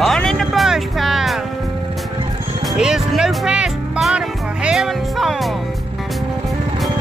Born in the bush pile. Here's the new fast bottom for Hearon's Farm.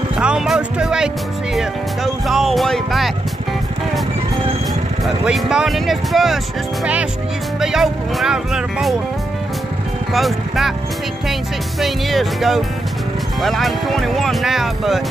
It's almost two acres here. It goes all the way back. But we born in this bush. This pasture used to be open when I was a little boy. Close to about 15, 16 years ago. Well, I'm 21 now, but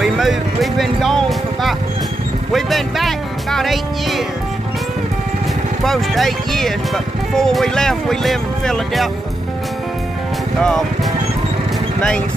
we moved, we've been gone for about, we've been back about eight years to eight years, but before we left, we lived in Philadelphia. Um, means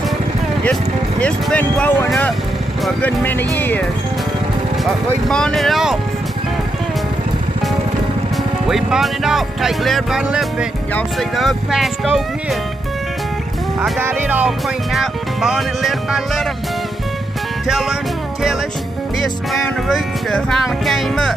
it's, it's been growing up for a good many years, but we bonded it off. We bonded it off, take little by little bit. Y'all see the other past over here. I got it all cleaned out, bonded little by little, till it's this around the roots finally came up.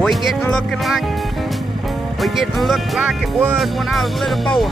Are we getting looking like we getting look like it was when I was a little boy?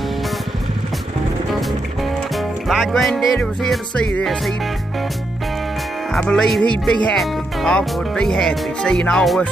My granddaddy was here to see this. He, I believe he'd be happy. Papa would be happy seeing all us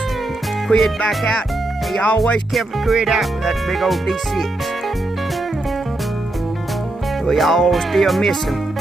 quid back out. He always kept a quid out with that big old D6. We all still miss him.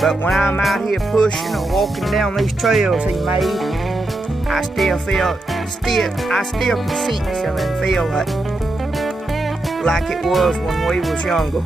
But when I'm out here pushing or walking down these trails he made, I still feel still, I still can sense him and feel like, like it was when we was younger,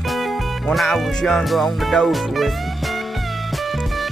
when I was younger on the dozer with him.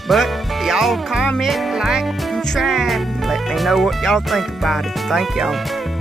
But y'all comment, like, and subscribe. Let me know what y'all think about it. Thank y'all.